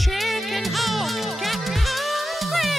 Chicken hawk, get hungry.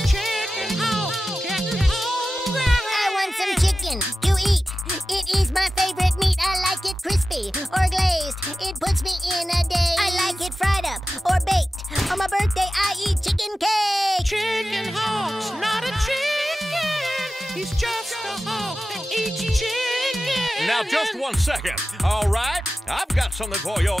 Chicken hawk, get hungry. I want some chicken to eat. It is my favorite meat. I like it crispy or glazed. It puts me in a day. I like it fried up or baked. On my birthday, I eat chicken cake. Chicken hawk's not a chicken. He's just a hawk that eats chicken. Now, just one second. All right. I've got something for your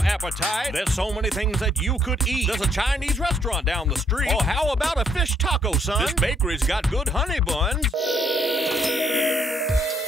appetite. There's so many things that you could eat. There's a Chinese restaurant down the street. Or how about a fish taco, son? This bakery's got good honey buns.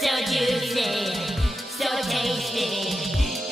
So juicy, so tasty.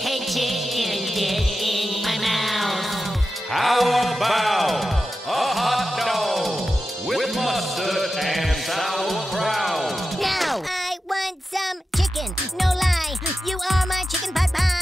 Hey, chicken, get in my mouth. How about a hot dog with mustard and sauerkraut? No, I want some chicken. No lie, you are my chicken pot pie.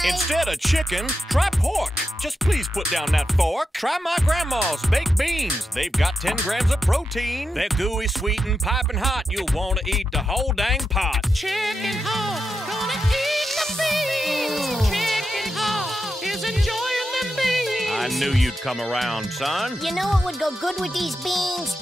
Instead of chicken, try pork. Just please put down that fork. Try my grandma's baked beans. They've got 10 grams of protein. They're gooey, sweet, and piping hot. You'll want to eat the whole dang pot. Chicken Hawk, gonna eat the beans. Chicken Hawk is enjoying the beans. I knew you'd come around, son. You know what would go good with these beans?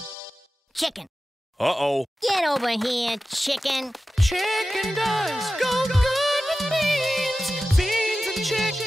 Chicken. Uh oh. Get over here, chicken. Chicken does go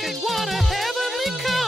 It what a heavenly kind.